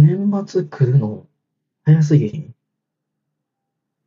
年末来るの？早すぎひん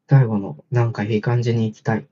最後のなんかいい感じに行きたい。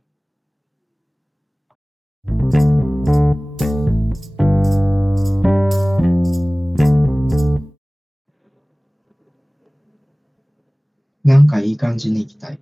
なんかいい感じに行きたい。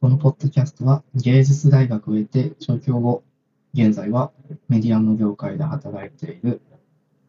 このポッドキャストは芸術大学を経て上京後、現在はメディアの業界で働いている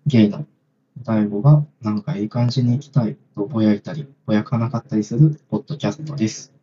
ゲイの大悟がなんかいい感じに行きたいとぼやいたり、ぼやかなかったりするポッドキャストです。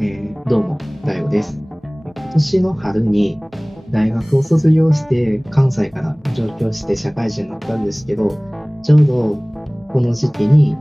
えー、どうも、大悟です。今年の春に大学を卒業して関西から上京して社会人になったんですけど、ちょうどこの時期に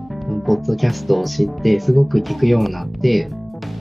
ポッドキャストを知ってすごく聞くようになって、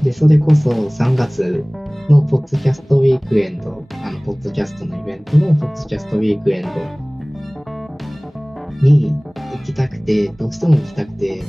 で、それこそ3月のポッドキャストウィークエンド、あの、ポッドキャストのイベントのポッドキャストウィークエンドに行きたくて、どうしても行きたくて、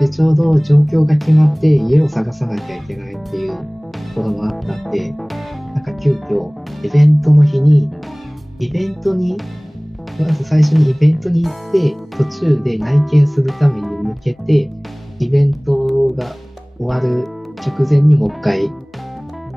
で、ちょうど状況が決まって家を探さなきゃいけないっていうところもあったんで、なんか急遽、イベントの日に、イベントに、まず最初にイベントに行って、途中で内見するために向けて、イベントが終わる直前にもう一回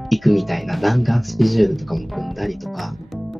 行くみたいな弾丸スケジュールとかも組んだりとか、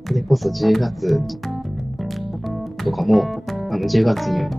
それこそ10月とかも、あの10月に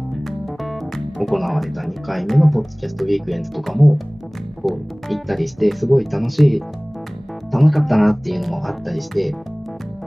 行われた2回目のポッドキャストウィークエンドとかも、こう行ったりして、すごい楽しい、楽しかったなっていうのもあったりして、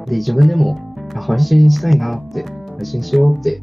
で、自分でも配信したいなって、配信しようって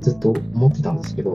ずっと思ってたんですけど、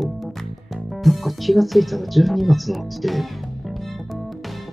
なんか気がついたら12月になってて、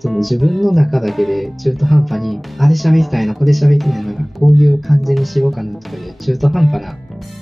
その自分の中だけで中途半端に、あれ喋りたいな、これ喋ってないのが、こういう感じにしようかなとかいう中途半端な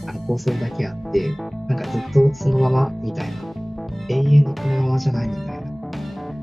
あの構成だけあって、なんかずっとそのままみたいな。永遠にこのままじゃないみたいな。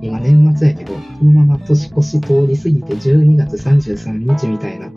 今年末やけど、このまま年越し通り過ぎて12月33日みたいな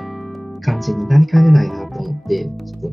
感じになりかねないなと思って、ちょっと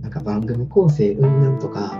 なんか番組構成うんぬんとか、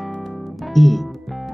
いい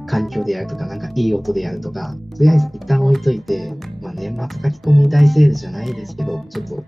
環境でやるとか、なんかいい音でやるとか、とりあえず一旦置いといて、まあ、年末書き込み大セールじゃないですけど、ちょっと、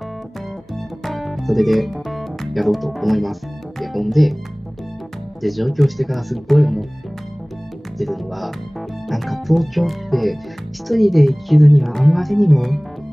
それでやろうと思います。で、ほんで、で、上京してからすっごい思ってるのが、なんか東京って一人で生きるにはあまりにも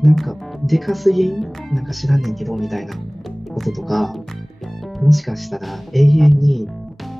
なんかでかすぎんなんか知らんねんけどみたいなこととか、もしかしたら永遠に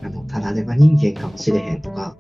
あのただでば人間かもしれへんとか、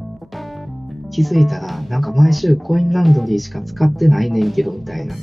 気づいたら、なんか毎週コインランドリーしか使ってないねんけど、みたいな。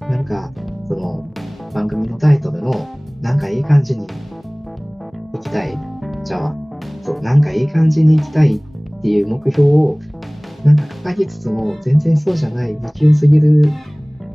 なんか、その、番組のタイトルの、なんかいい感じに行きたい。じゃあ、そう、なんかいい感じに行きたいっていう目標を、なんか掲げつつも、全然そうじゃない、不器用すぎる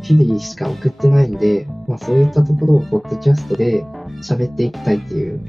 日々しか送ってないんで、まあそういったところをポッドキャストで喋っていきたいっていう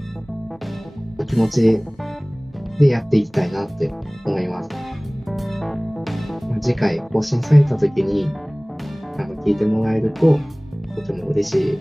気持ちでやっていきたいなって思います。次回更新された時に、あの、聞いてもらえると、とても嬉しい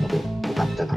ので、よかったら、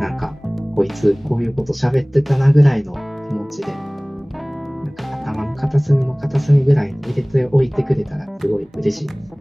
なんか、こいつ、こういうこと喋ってたなぐらいの気持ちで、なんか頭の片隅の片隅ぐらいに入れておいてくれたらすごい嬉しいです。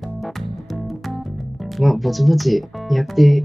まあ、ぼちぼちやって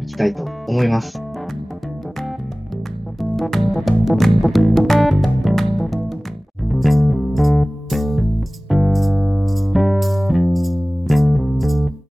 いきたいと思います。